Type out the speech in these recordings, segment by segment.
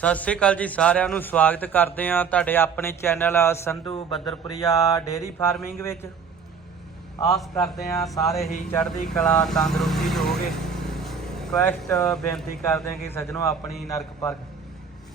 ਸਤਿ ਸ੍ਰੀ ਅਕਾਲ ਜੀ ਸਾਰਿਆਂ ਨੂੰ, ਸਵਾਗਤ ਕਰਦੇ ਆ ਤੁਹਾਡੇ ਆਪਣੇ channel Sandhu Badarpuria dairy farming ਵਿੱਚ। ਆਸ ਕਰਦੇ ਆ ਸਾਰੇ ਹੀ ਚੜ੍ਹਦੀ ਕਲਾ, ਤੰਦਰੁਸਤੀ 'ਚ ਹੋਗੇ ਰਿਕੁਐਸਟ, ਬੇਨਤੀ ਕਰਦੇ ਆ ਕਿ ਸੱਜਣੋ ਆਪਣੀ ਨਰਕ ਪਰਖ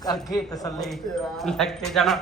ਕਰਕੇ ਤਸੱਲੀ ਲੈ ਕੇ ਜਾਣਾ।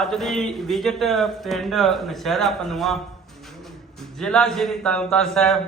ਅੱਜ ਦੀ ਵਿਜ਼ਿਟ ਪਿੰਡ ਨਸ਼ਹਿਰਾ ਪਨੂਆ, ਜ਼ਿਲ੍ਹਾ ਸ਼੍ਰੀ ਤਰਨਤਾਰਨ ਸਾਹਿਬ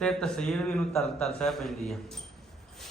ਤੇ ਤਹਿਸੀਲ ਵੀ ਨੂੰ ਤਰਨਤਾਰਨ ਸਾਹਿਬ ਪੈਂਦੀ ਆ।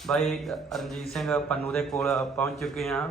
ਬਾਈ ਰਣਜੀਤ ਸਿੰਘ ਪੰਨੂ ਦੇ ਕੋਲ ਪਹੁੰਚ ਚੁੱਕੇ ਆ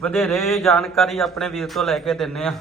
ਵਧੇਰੇ ਜਾਣਕਾਰੀ ਆਪਣੇ ਵੀਰ ਤੋਂ ਲੈ ਕੇ ਦਿੰਨੇ ਆ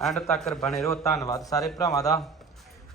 ਐਂਡ ਤੱਕ ਬਣੇ ਰਹੋ। ਧੰਨਵਾਦ ਸਾਰੇ ਭਰਾਵਾਂ ਦਾ।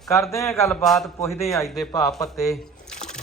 ਕਰਦੇ ਆ ਗੱਲਬਾਤ ਪੁੱਛਦੇ ਆ ਅੱਜ ਦੇ ਭਾਅ ਪੱਤੇ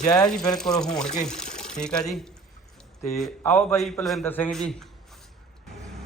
ਜੈ ਜੀ ਬਿਲਕੁਲ ਹੋਣਗੇ। ਠੀਕ ਆ ਜੀ। ਤੇ ਆਓ ਬਾਈ ਪਲਵਿੰਦਰ ਸਿੰਘ ਜੀ।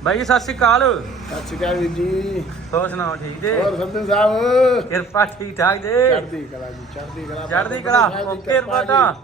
ਬਾਈ ਸਤਿ ਸ਼੍ਰੀ ਅਕਾਲ। ਸਤਿ ਸ਼੍ਰੀ ਅਕਾਲ ਵੀਰ ਜੀ। ਹੋਰ ਸੁਣਾਓ ਠੀਕ ਜੇ? ਹੋਰ ਸੰਧੂ ਸਾਹਿਬ। ਕਿਰਪਾ ਠੀਕ ਠਾਕ ਜੇ? ਚੜ੍ਹਦੀ ਕਲਾ ਜੀ ਚੜ੍ਹਦੀ ਕਲਾ। ਚੜ੍ਹਦੀ ਕਲਾ। ਦੀ ਓਕੇ ਅੱਛਾ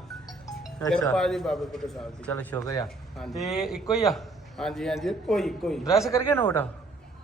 ਕਿਰਪਾ ਜੀ ਬਾਬੇ ਬੁੱਢੇ ਸਾਹਿਬ ਦੀ। ਚਲ ਸ਼ੁਕਰ ਆ ਹਾਂਜੀ। ਤੇ ਇੱਕੋ ਹੀ ਆ? ਹਾਂਜੀ ਹਾਂਜੀ ਕੋਈ ਕੋਈ ਡਰੈਸ ਕਰਕੇ ਨੋਟ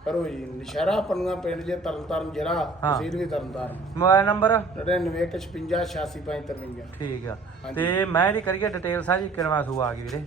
ਕਰੋ ਜੀ ਨਸ਼ਹਿਰਾ ਪੰਨੂਆ ਪਿੰਡ ਜੇ ਤਰਨਤਾਰਨ ਜਿਹੜਾ ਹਾਂ। ਤਹਿਸੀਲ ਵੀ ਤਰਨਤਾਰਨ। Mobile number? 9956568535 ਠੀਕ ਆ। ਹਾਂਜੀ। ਤੇ ਮੈਂ ਨਹੀਂ ਕਰੀਏ ਡਿਟੇਲ ਸਾਜੀ ਕਿਰਵਾ ਸੂ ਆ ਗਈ ਵੀਰੇ।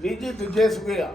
ਵੀਰ ਜੀ ਦੂਜੇ ਸੁਬੇ ਆ।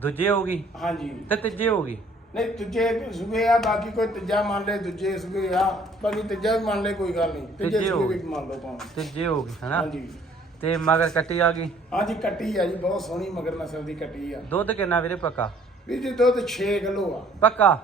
ਦੂਜੇ ਹੋਗੀ ਹਾਂਜੀ। ਤੇ ਤੀਜੇ ਹੋਗੀ ਨਹੀਂ ਦੂਜੇ ਸੁਬੇ ਆ ਬਾਕੀ ਕੋਈ ਤੀਜਾ ਮੰਨ ਲੈ ਦੂਜੇ ਸੁਬੇ ਆ। ਬਾਕੀ ਤੀਜਾ ਵੀ ਮੰਨ ਲੈ ਕੋਈ ਗੱਲ ਨਹੀਂ। ਤੀਜੇ ਤੀਜੇ ਸੁਬੇ ਹੋ ਵੀ ਮੰਨ ਲਓ ਭਾਵੇਂ। ਤੀਜੇ ਹੋਗੀ ਹਨਾ? ਹਾਂਜੀ। ਤੇ ਮਗਰ ਕੱਟੀ ਆ ਗਈ? ਹਾਂਜੀ ਕੱਟੀ ਆ ਜੀ ਬਹੁਤ ਸੋਹਣੀ ਮਗਰ ਨਸਲ ਦੀ ਕੱਟੀ ਆ। ਦੁੱਧ ਕਿੰਨਾ ਵੀਰੇ ਪੱਕਾ? ਵੀਰ ਜੀ ਦੁੱਧ 6 ਕਿਲੋ ਆ। ਪੱਕਾ?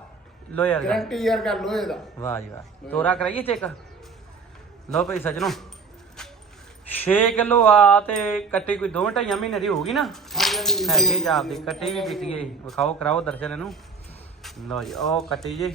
ਲੋਏ ਵਰਗਾ? ਗਰੰਟੀ ਯਾਰ ਕਰ ਲੋਹੇ ਦਾ। ਵਾਹ ਜੀ ਵਾਹ। ਤੋਰਾ ਕਰਾਈਏ ਚੈੱਕ? ਲਓ ਭਾਈ ਸੱਜਣੋ। 6 ਕਿਲੋ ਆ ਤੇ ਕੱਟੀ ਕੋਈ 2 ਢਾਈਆਂ ਮਹੀਨੇ ਦੀ ਹੋਊਗੀ ਨਾ? ਹੈਗੇ ਜਾਪ ਦੀ ਕੱਟੀ ਵੀ ਪੀਤੀ ਗਈ ਵਿਖਾਓ ਕਰਾਓ ਦਰਸ਼ਨ ਇਹਨੂੰ। ਲਓ ਜੀ ਉਹ ਕੱਟੀ ਜੀ।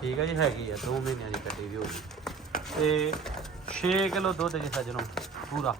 ਠੀਕ ਹੈ ਜੀ, ਹੈਗੀ ਆ 2 ਮਹੀਨਿਆਂ ਦੀ ਕੱਟੀ ਵੀ ਹੋਊਗੀ ਤੇ 6 ਕਿਲੋ ਦੁੱਧ ਜੀ ਸੱਜਣੋ, ਪੂਰਾ।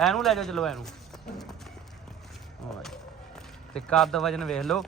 ਐਨੂੰ ਲੈ ਜਾਓ, ਚਲੋ ਐਨੂੰ ਲਓ ਤੇ ਕੱਦ ਵਜਨ ਵੇਖ ਲਓ।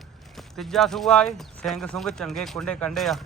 ਤੀਜਾ ਸੂਆ ਏ ਸਿੰਘ ਸੁੰਗ ਚੰਗੇ ਕੁੰਡੇ ਕੰਡੇ ਆ।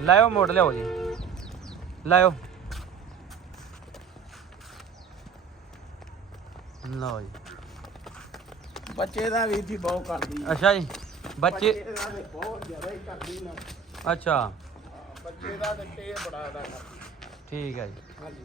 ਲਾਇਓ ਮੋੜ ਲਿਆਓ ਜੀ। ਲਾਇਓ। ਲਓ ਜੀ। ਬੱਚੇ ਦਾ ਵੀ ਜੀ ਬਹੁਤ ਕਰਦੀ ਆ। ਅੱਛਾ ਜੀ ਬੱਚੇ ਦਾ ਤੇ ਬਹੁਤ ਜ਼ਿਆਦਾ ਹੀ ਕਰਦੀ ਨਾ ਅੱਛਾ। ਬੱਚੇ ਦਾ ਤੇ ਟੇ ਬੜਾ ਦਾ ਕਰਦੀ ਠੀਕ ਹੈ ਜੀ। ਹਾਂਜੀ।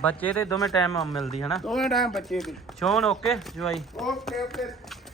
ਬੱਚੇ ਦੇ ਦੋਵੇਂ ਟਾਈਮ ਮਿਲਦੀ ਹੈ ਨਾ ਦੋਵੇਂ ਟਾਈਮ ਬੱਚੇ ਦੀ। ਚੋਣ ਓਕੇ ਜਵਾਈ? Okay okay.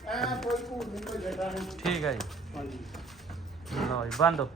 ਐ ਕੋਈ ਭੂਲ ਨਹੀਂ ਕੋਈ ਜੱਟਾ ਨਹੀਂ। ਠੀਕ ਹੈ ਜੀ। ਹਾਂਜੀ। ਲਓ ਜੀ ਬੰਦ।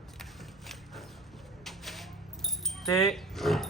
ਤੇ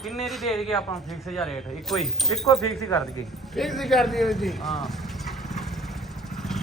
ਕਿੰਨੇ ਦੀ ਦੇ ਦਈਏ ਆਪਾਂ ਫਿਕਸ ਜਾਂ ਰੇਟ ਇੱਕੋ ਹੀ ਇੱਕੋ ਫਿਕਸ ਹੀ ਕਰ ਦਈਏ। ਫਿਕਸ ਹੀ ਕਰਦੀ ਹੈ ਜੀ। ਹਾਂ।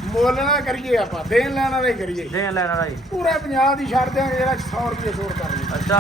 ਮੁੱਲ ਨਾ ਕਰੀਏ ਆਪਾਂ ਦੇਣ ਲੈਣ ਵਾਲੇ ਕਰੀਏ। ਦੇ ਲੈਣ ਵਾਲਾ ਜੀ। ਪੂਰੇ ਪੰਜਾਬ ਦੀ ਛੱਡ ਦਿਆਂਗੇ ਜਿਹੜਾ 100 ਰੁਪਏ ਛੋੜ ਕਰ ਲਈ ਅੱਛਾ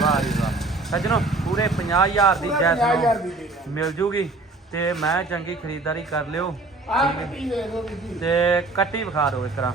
ਵਾਹ ਜੀ ਵਾਹ। ਸੱਜਣੋ ਪੂਰੇ 50000 ਦੀ ਪੂਰਾ ਜੈਸ 50000 ਨੂੰ ਦੀ ਦੇ ਦਾਂਗੇ। ਮਿਲ ਜੂਗੀ ਤੇ ਮੈਂ ਚੰਗੀ ਖਰੀਦਦਾਰੀ ਕਰ ਲਿਓ। ਆਹ ਕੱਟੀ ਦੇ ਦੋ ਜੀ ਤੇ ਕੱਟੀ ਵਿਖਾ ਦਿਓ ਇੱਕ ਤਰ੍ਹਾਂ।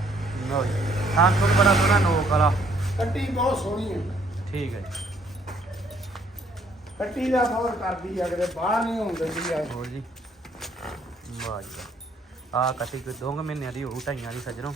ਲਓ ਜੀ ਹਾਂ ਤੁਹਾਨੂੰ ਬੜਾ ਸੋਹਣਾ ਨੋਕ ਵਾਲਾ। ਕੱਟੀ ਬਹੁਤ ਸੋਹਣੀ ਹੈ। ਠੀਕ ਹੈ ਜੀ। ਕੱਟੀ ਦਾ ਫੌਰ ਕਰਦੀ ਆ ਕਿਤੇ ਬਾਹਰ ਨਹੀਂ ਹੁੰਦੇ ਜੀ ਆ। ਹੋਰ ਜੀ। ਵਾਹ ਜੀ ਵਾਹ। ਆ ਕੱਟੀ ਕੋਈ ਦੋ ਕੁ ਮਹੀਨਿਆਂ ਦੀ ਹੋਊ ਢਾਈਆਂ ਦੀ ਸੱਜਣੋ।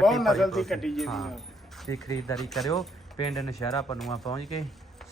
ਬਹੁਤ ਨਸਲ ਦੀ। ਕੱਟੀ ਜੀ ਹਾਂ ਤੇ ਖਰੀਦਦਾਰੀ ਕਰਿਓ। ਪਿੰਡ ਨਸ਼ਹਿਰਾ ਪਨੂਆ ਪਹੁੰਚ ਕੇ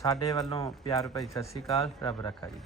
ਸਾਡੇ ਵੱਲੋਂ ਪਿਆਰ ਭਰੀ ਸਤਿ ਸ਼੍ਰੀ ਅਕਾਲ। ਰੱਬ ਰੱਖਾ ਜੀ।